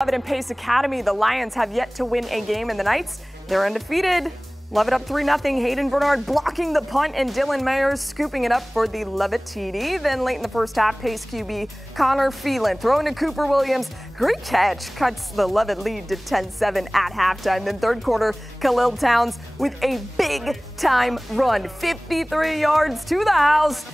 And Pace Academy, the Lions have yet to win a game, and the Knights, they're undefeated. Lovett up 3 0. Hayden Bernard blocking the punt, and Dylan Mayers scooping it up for the Lovett TD. Then late in the first half, Pace QB Connor Phelan throwing to Cooper Williams. Great catch. Cuts the Lovett lead to 10 7 at halftime. Then third quarter, Khalil Towns with a big time run. 53 yards to the house.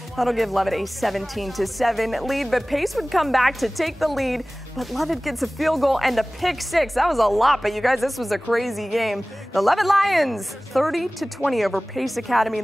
That'll give Lovett a 17 7 lead, but Pace would come back to take the lead. But Lovett gets a field goal and a pick six. That was a lot, but you guys, this was a crazy game. The Lovett Lions 30 to 20 over Pace Academy.